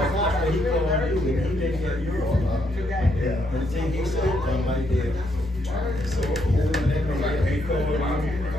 he. Yeah. And the thing he said, I'm like, yeah. So, he called you.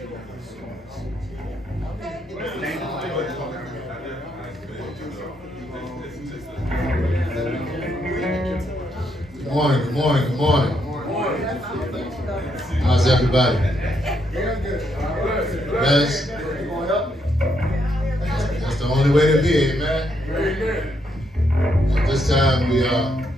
Good morning, good morning, good morning. How's everybody? Yes? That's the only way to be, amen? At this time, we are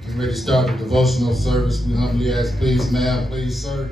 getting ready to start the devotional service. We humbly ask, please, ma'am, please, sir,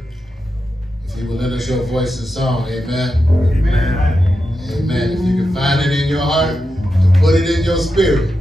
you will lend us your voice and song, amen? Amen. Amen. If you can find it in your heart, to put it in your spirit.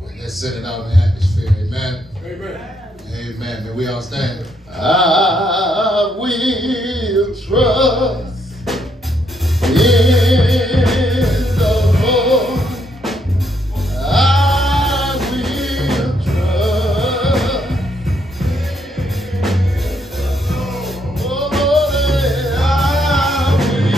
Well, let's send it out in the atmosphere, amen? Amen. May we all stand. I will trust in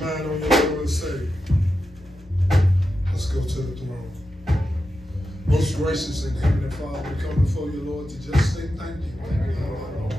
Mind on your Lord and Savior. Let's go to the throne. Most gracious and heavenly Father, we come before you, Lord, to just say thank you. Thank you, Lord.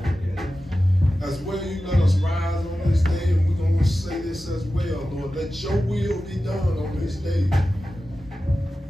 As well, you let us rise on this day, and we're going to say this as well, Lord. Let your will be done on this day.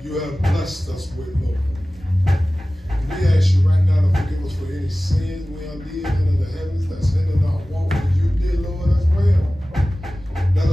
You have blessed us with, Lord. And we ask you right now to forgive us for any sins we have did into the heavens that's hindered our walk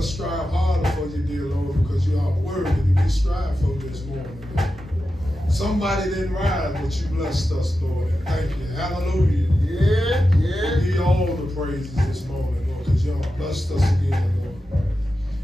Strive harder for you, dear Lord, because you are worthy to be strived for this morning. Lord. Somebody didn't rise, but you blessed us, Lord. And thank you. Hallelujah. Yeah, yeah. Give all the praises this morning, Lord, because you have blessed us again, Lord.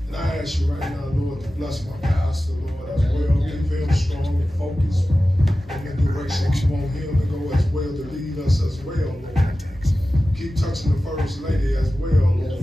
And I ask you right now, Lord, to bless my pastor, Lord, as well. Keep him strong and focused in the direction you want him to go as well, to lead us as well, Lord. Keep touching the first lady as well, Lord.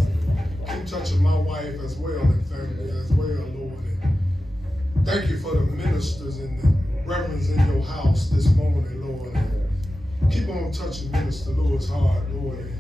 Keep touching my wife as well and family as well, Lord. And thank you for the ministers and the reverends in your house this morning, Lord. And keep on touching Minister Lewis heart, Lord.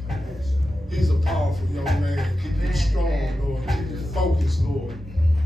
He's a powerful young man. Keep him strong, Lord. Keep him focused, Lord,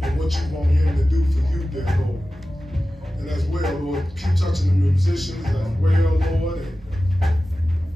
on what you want him to do for you, dear Lord. And as well, Lord, keep touching the musicians as well, Lord. And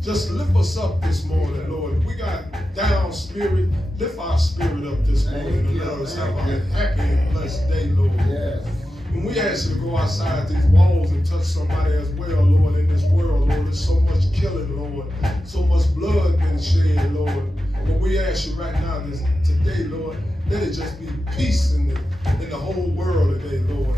just lift us up this morning, Lord. We got down spirit. Lift our spirit up this morning and let us have a happy and blessed day, Lord. Yes. When we ask you to go outside these walls and touch somebody as well, Lord, in this world, Lord, there's so much killing, Lord, so much blood been shed, Lord. But we ask you right now, this today, Lord, let it just be peace in the in the whole world today, Lord.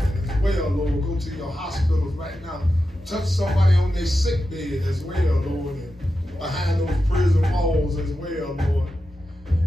And as well, Lord, go to your hospitals right now. Touch somebody on their sick bed as well, Lord, and behind those prison walls as well, Lord.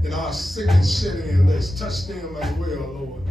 And our sick and shut in, let's touch them as well, Lord.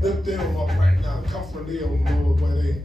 Lift them up right now. Comfort them, Lord, where they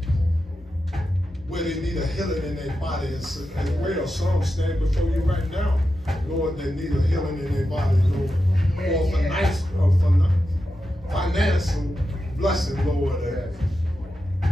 where they need a healing in their body as, as well. Some stand before you right now, Lord, they need a healing in their body, Lord. Or for nice, or for financial blessing, Lord.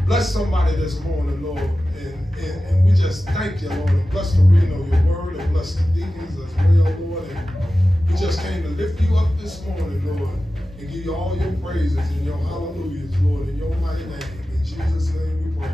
Bless somebody this morning, Lord. And, and, and we just thank you, Lord. And bless the reading of your word and bless the deacons as well, Lord. And we just came to lift you up this morning, Lord and give you all your praises and your hallelujahs, Lord, in your mighty name. In Jesus' name we pray.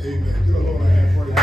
Amen. Give the Lord a hand praise.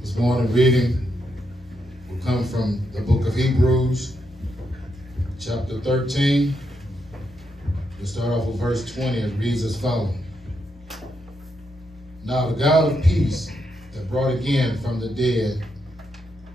This morning reading will come from the book of Hebrews, chapter 13. We'll start off with verse 20. It reads as follows. Now the God of peace that brought again from the dead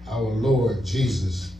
our Lord Jesus,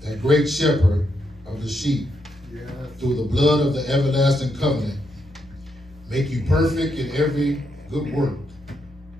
that great shepherd of the sheep, Yes. through the blood of the everlasting covenant, make you perfect in every good work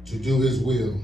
to do his will,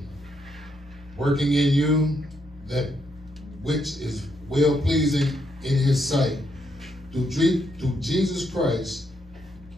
working in you that which is well pleasing in his sight, through, through Jesus Christ,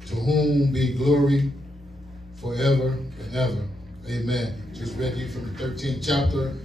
to whom be glory forever and ever. Amen. Just read you from the 13th chapter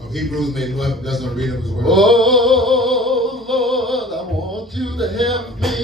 of Hebrews. May Lord and read of his. Oh Lord, I want you to help me.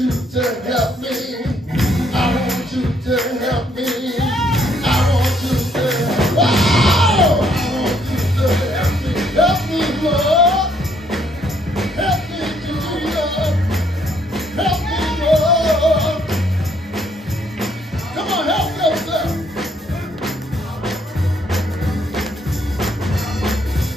two, ten,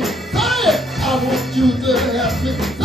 me. Say it. I want you to help me.